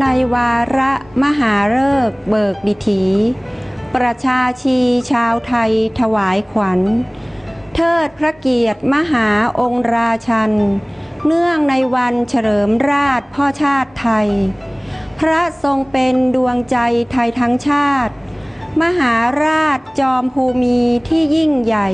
ในวาระมหาฤกษ์เบิกดิถี ประชาชีชาวไทยถวายขวัญ เทิดพระเกียรติมหาองค์ราชัน เนื่องในวันเฉลิมราชพ่อชาติไทย พระทรงเป็นดวงใจไทยทั้งชาติ มหาราชจอมภูมิที่ยิ่งใหญ่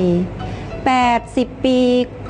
80 ปี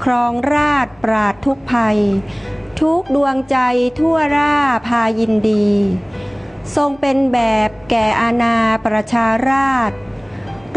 ครองราชปราดทุกภัย ทุกดวงใจทั่วราพายินดี ทรงเป็นแบบแก่อาณาประชาราช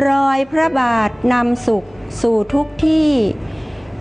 รอยพระบาทนำสุขสู่ทุกที่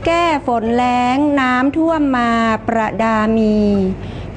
แก้ฝนแล้งน้ำท่วมมาประดามี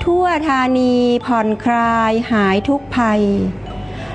ทั่วธานีผ่อนคลายหายทุกภัย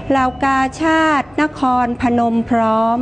เหล่ากาชาตินครพนมพร้อม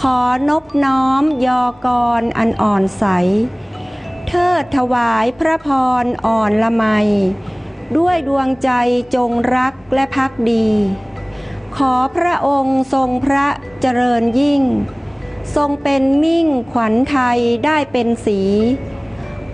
ขอนบน้อมยอกรอันอ่อนใส เทิดถวายพระพรอ่อนละไม ด้วยดวงใจจงรักและพักดี ขอพระองค์ทรงพระเจริญยิ่ง ทรงเป็นมิ่งขวัญไทยได้เป็นสี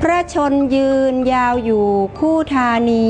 พระชนยืนยาวอยู่คู่ธานี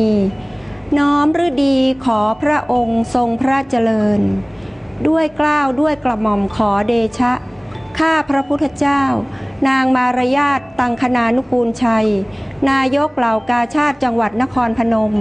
น้อมฤดีขอพระองค์ทรงพระเจริญ ด้วยกล้าวด้วยกระหม่อมขอเดชะ ข้าพระพุทธเจ้า นางมารยาทตังคณานุกูลชัย นายกเหล่ากาชาติจังหวัดนครพนม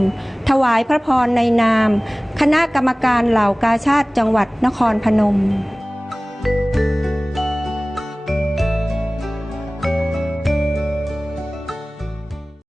ถวายพระพรในนาม คณะกรรมการเหล่ากาชาติจังหวัดนครพนม